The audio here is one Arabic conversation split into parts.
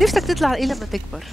نفسك تطلع إيه لما تكبر؟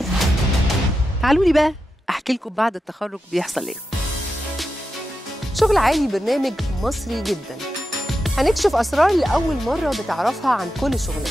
تعالوا لي بقى أحكي لكم بعد التخرج بيحصل إيه. شغل عالي برنامج مصري جدا. هنكشف أسرار لأول مرة بتعرفها عن كل شغلانة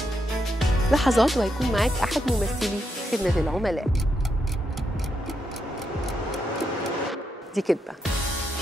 لحظات وهيكون معاك أحد ممثلي خدمة العملاء. دي كدبة.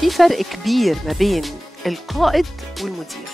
في فرق كبير ما بين القائد والمدير.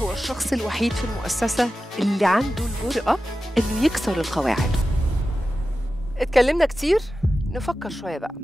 هو الشخص الوحيد في المؤسسة اللي عنده الجرأة إنه يكسر القواعد. اتكلمنا كتير نفكر شوية بقى.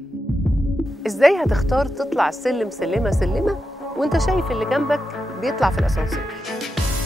إزاي هتختار تطلع السلم سلمة سلمة وأنت شايف اللي جنبك بيطلع في الأسانسير؟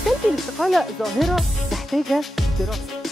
تلقي الاستقالة ظاهرة محتاجة دراسة.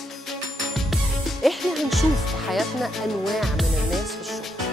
إحنا هنشوف في حياتنا أنواع من الناس في الشغل.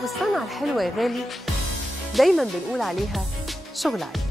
والصنعة الحلوة يا غالي دايما بنقول عليها شغل عالي.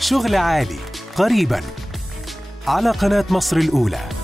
شغل عالي قريبا. على قناة مصر الأولى.